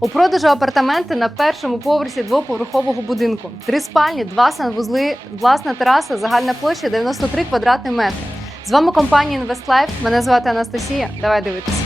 У продажу апартаменти на першому поверсі двоповерхового будинку. Три спальні, два санвузли, власна тераса, загальна площа 93 квадратні метри. З вами компанія InvestLife. Мене звати Анастасія. Давай дивитися.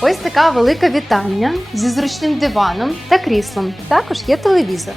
Ось така велика вітальня зі зручним диваном та кріслом. Також є телевізор.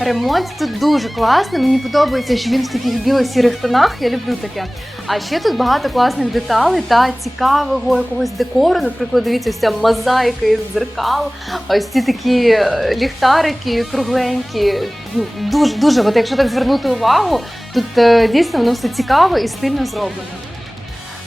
Ремонт тут дуже класний. Мені подобається, що він в таких біло-сірих тонах. Я люблю таке. А ще тут багато класних деталей та цікавого якогось декору. Наприклад, дивіться, ось ця мозаїка із дзеркал, ось ці такі е, ліхтарики кругленькі. Ну, дуже дуже, от якщо так звернути увагу, тут е, дійсно воно все цікаво і стильно зроблено.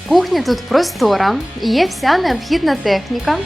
Кухня тут простора, є вся необхідна техніка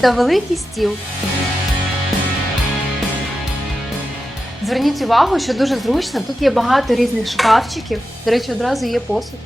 та великий стіл. Зверніть увагу, що дуже зручно. Тут є багато різних шкафчиків. До речі, одразу є посуд.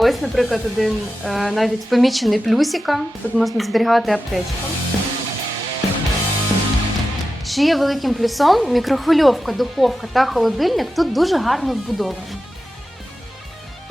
Ось, наприклад, один е, навіть помічений плюсиком. Тут можна зберігати аптечку. Що є великим плюсом, мікрохвильовка, духовка та холодильник тут дуже гарно вбудовані.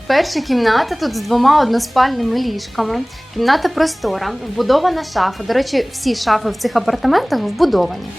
Перша кімната тут з двома односпальними ліжками. Кімната простора, вбудована шафа. До речі, всі шафи в цих апартаментах вбудовані.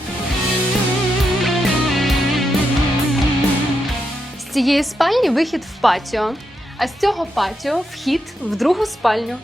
Цієї спальні вихід в патіо, а з цього патіо вхід в другу спальню.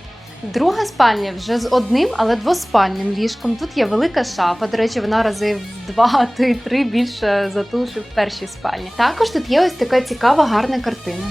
Друга спальня вже з одним, але двоспальним ліжком. Тут є велика шафа. До речі, вона рази в два, й три більше за ту, що в першій спальні. Також тут є ось така цікава гарна картина.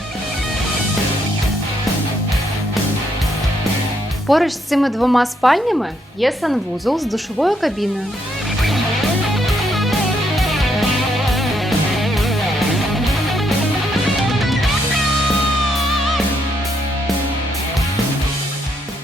Поруч з цими двома спальнями є санвузол з душовою кабіною.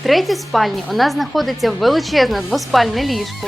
Третій спальні у нас знаходиться величезне двоспальне ліжко,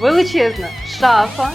величезна шафа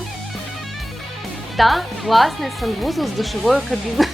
та власний санвузол з душовою кабіною.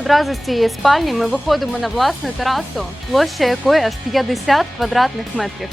Одразу з цієї спальні ми виходимо на власну терасу, площа якої аж 50 квадратних метрів.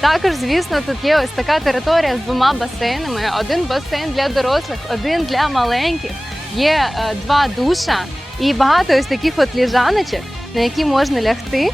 Також, звісно, тут є ось така територія з двома басейнами: один басейн для дорослих, один для маленьких. Є е, два душа і багато ось таких от ліжаночок, на які можна лягти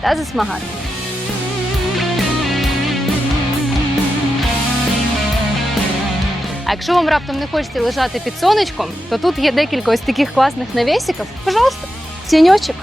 та засмагати. А якщо вам раптом не хочеться лежати під сонечком, то тут є декілька ось таких класних навісиків. Пожалуйста, тіньочок.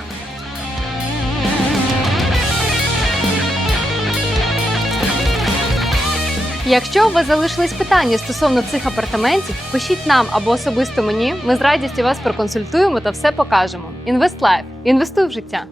Якщо у вас залишились питання стосовно цих апартаментів, пишіть нам або особисто мені. Ми з радістю вас проконсультуємо та все покажемо. InvestLife. Інвестуй в життя.